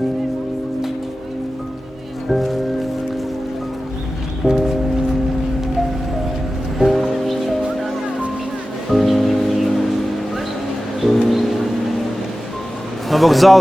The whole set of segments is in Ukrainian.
Вокзал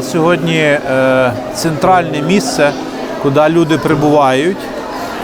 сьогодні е, центральне місце, куди люди прибувають.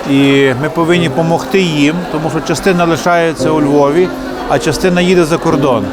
І ми повинні допомогти їм, тому що частина лишається у Львові, а частина їде за кордон.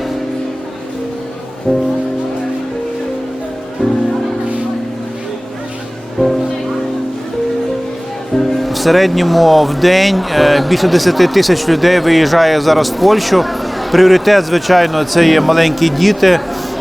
Середньому в день е, більше 10 тисяч людей виїжджає зараз в Польщу. Пріоритет, звичайно, це є маленькі діти,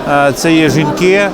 е, це є жінки.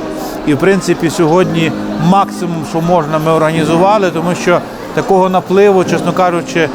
І в принципі сьогодні максимум, що можна, ми організували, тому що такого напливу, чесно кажучи,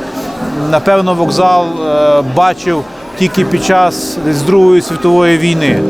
напевно, вокзал е, бачив тільки під час десь Другої світової війни.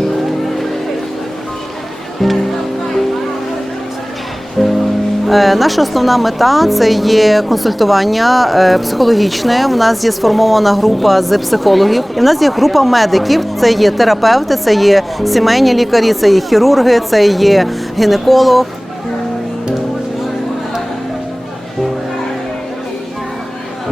Наша основна мета це є консультування е, психологічне. У нас є сформована група з психологів, і в нас є група медиків. Це є терапевти, це є сімейні лікарі, це є хірурги, це є гінеколог.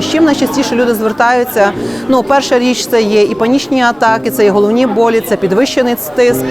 З чим найчастіше люди звертаються? Ну, перша річ це є і панічні атаки, це є головні болі, це підвищений тиск.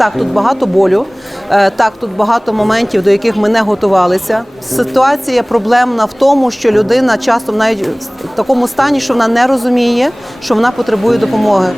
Так, тут багато болю. е, Так, тут багато моментів, до яких ми не готувалися. Ситуація проблемна в тому, що людина часто навіть в такому стані, що вона не розуміє, що вона потребує допомоги.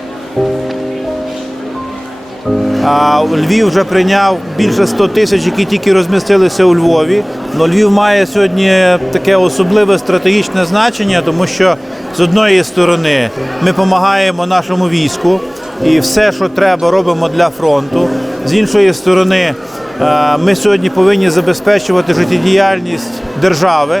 А Львів вже прийняв більше 100 тисяч, які тільки розмістилися у Львові. Но Львів має сьогодні таке особливе стратегічне значення, тому що з одної сторони ми допомагаємо нашому війську і все, що треба, робимо для фронту. З іншої сторони, е, ми сьогодні повинні забезпечувати життєдіяльність держави.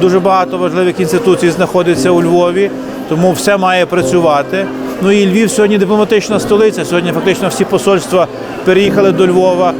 Дуже багато важливих інституцій знаходиться у Львові, тому все має працювати. Ну і Львів сьогодні дипломатична столиця. Сьогодні фактично всі посольства переїхали до Львова.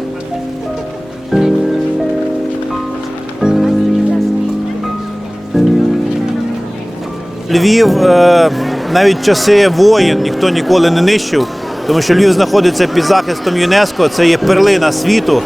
Львів е, навіть часи воїн ніхто ніколи не нищив, тому що Львів знаходиться під захистом ЮНЕСКО. Це є перлина світу.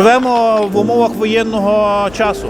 Живемо в умовах воєнного часу.